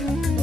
Mm-hmm.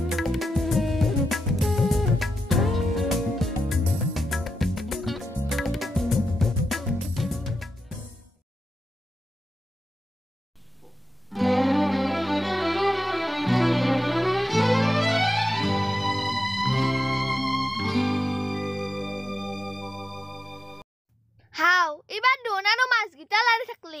থাকলি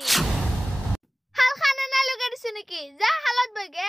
হাল খানা না লগাড়ি শুনে কি যা হালত বগে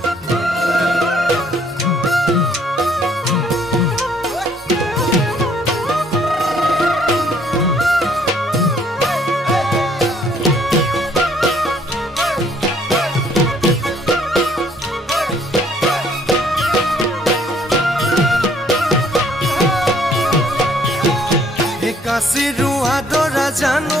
কাশীৰো আদৰা জানো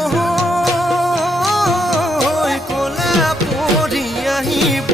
কলা পৰি আহিব।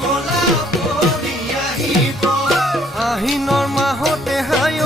কলা পৰি আহিব। আহিনৰ মাহতে হায়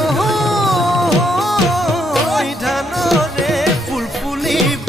ধানৰে ফুল ফুলিব।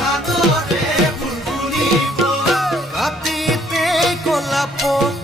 ধানৰে ফুল ফুলিব। কাটিতে কলা পকা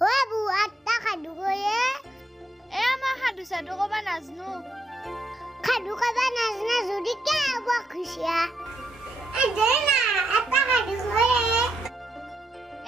ঐ বৌ আঠটা সাধু কৈয়ে এ মই সাধু কবা নাজনো সাধু কবা নাজানা যদি কিয় হ'ব খুচিয়া এটা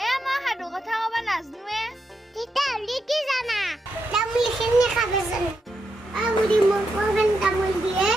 এ মই সাধু কথা কবা নাজনোৱে তেতিয়াহ'লে কি জানা তামোল খিনি খাবিচোন আবুৰি মোক কবেন তামোল দিয়ে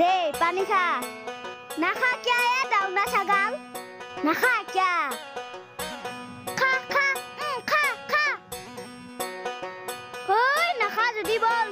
দে পানী খা নাখা কিয়া নাখা কিয়া নাখা যদি বল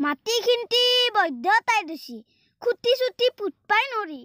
মাটি খিন্তি বৈধ্য তাই দিছি খুটি চুটি পুতপাই নৰি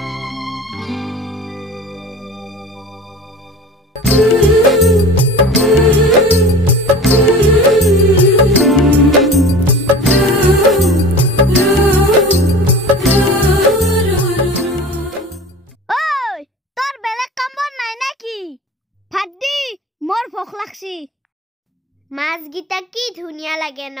মাছকেইটা কি ধুনীয়া লাগে ন?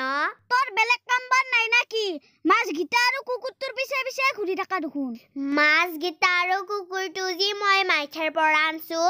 তোৰ বেলেগ কাম বন নাই নেকি? মাছকেইটা আৰু কুকুৰটোৰ পিছে পিছে ঘূৰি থকা দেখোন। মাছকেইটা আৰু কুকুৰটো যি মই মাইথাৰ পৰা আনছো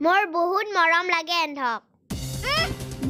মোৰ বহুত মৰম লাগে এন্ধক।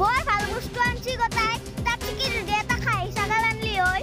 বৰ ভাল বস্তু আনছি গতাই তাত কি যদি এটা খাহী ছাগাল আনলি হয়।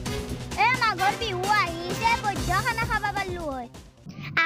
এ মাঘৰ বিহু আহিছে বৈধ্য খানা খাব পাৰলো হয়।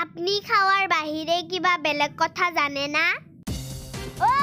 আপুনি খাৱাৰ বাহিৰে কিবা বেলেগ কথা জানে না? ঐ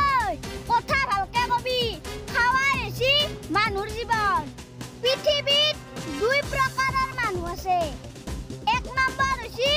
দুই প্ৰকাৰৰ মানুহ আছে। এক নম্বৰ হৈছে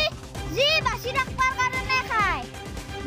যি বাচি ৰাখবাৰ কাৰণে খায়।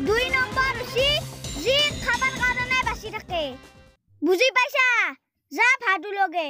দুই নম্বৰ ৰুচি যি খাবাৰ কাৰণে বাচি থাকে। বুজি পাইছা? যা ভাদু লগে।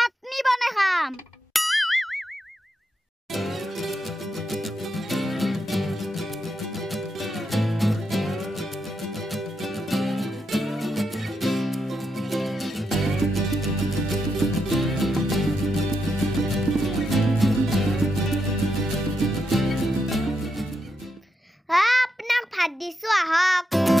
hadis wahok.